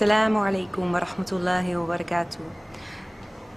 Assalamu alaikum wa rahmatullahi wa barakatuh.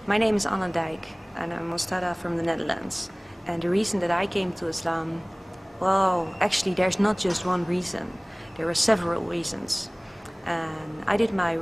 My name is Anna Dijk and I'm Mustada from the Netherlands. And the reason that I came to Islam, well, actually there's not just one reason. There are several reasons. And I did my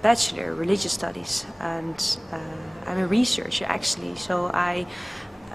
bachelor religious studies and uh, I'm a researcher actually, so I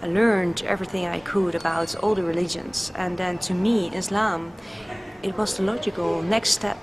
learned everything I could about all the religions. And then to me, Islam, it was the logical next step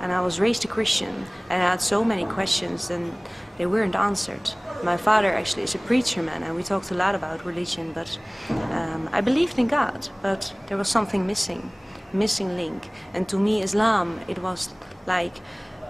and I was raised a Christian and I had so many questions and they weren't answered. My father actually is a preacher man and we talked a lot about religion but um, I believed in God but there was something missing, missing link and to me Islam it was like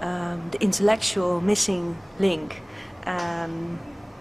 um, the intellectual missing link um,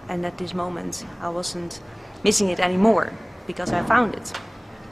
and at this moment I wasn't missing it anymore because I found it.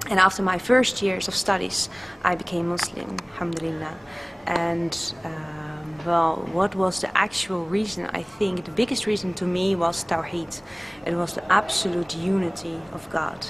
And after my first years of studies, I became Muslim, alhamdulillah. And um, well, what was the actual reason? I think the biggest reason to me was Tawheed. It was the absolute unity of God,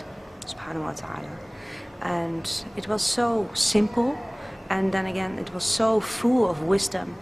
subhanahu wa ta'ala. And it was so simple, and then again, it was so full of wisdom.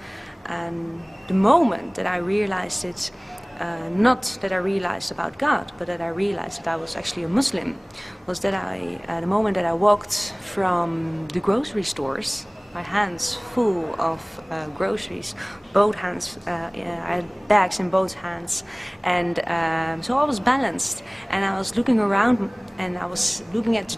And the moment that I realized it, uh, not that I realized about God, but that I realized that I was actually a Muslim, was that I, uh, the moment that I walked from the grocery stores, my hands full of uh, groceries, both hands, uh, I had bags in both hands, and um, so I was balanced, and I was looking around, and I was looking at the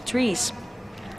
trees,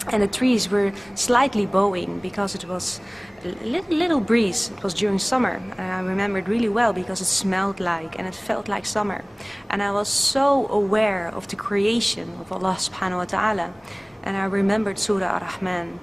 and the trees were slightly bowing because it was a little, little breeze. It was during summer, and I remember it really well because it smelled like and it felt like summer. And I was so aware of the creation of Allah subhanahu wa ta'ala. And I remembered Surah Ar-Rahman.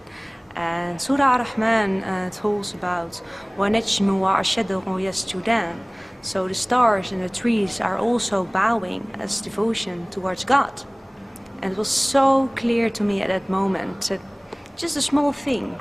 And Surah Ar-Rahman uh, talks about وَنَجْمُ وَعَشَدَهُ يَسْجُدَانِ So the stars and the trees are also bowing as devotion towards God. And it was so clear to me at that moment that just a small thing,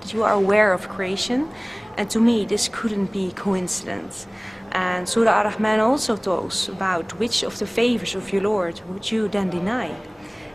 that you are aware of creation. And to me, this couldn't be coincidence. And Surah Ar-Rahman also talks about which of the favors of your Lord would you then deny.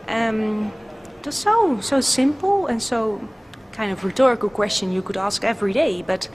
Um, it was so, so simple and so kind of rhetorical question you could ask every day. But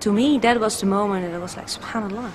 to me, that was the moment and it was like, subhanAllah,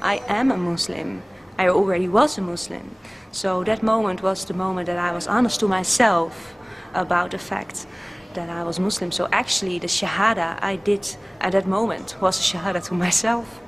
I am a Muslim. I already was a Muslim. So that moment was the moment that I was honest to myself about the fact that I was Muslim. So actually, the Shahada I did at that moment was a Shahada to myself.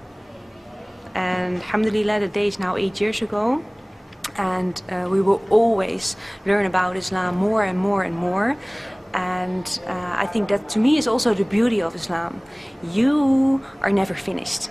And Alhamdulillah, the day is now eight years ago. And uh, we will always learn about Islam more and more and more. And uh, I think that to me is also the beauty of Islam. You are never finished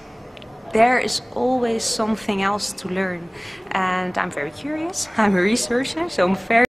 there is always something else to learn. And I'm very curious. I'm a researcher, so I'm very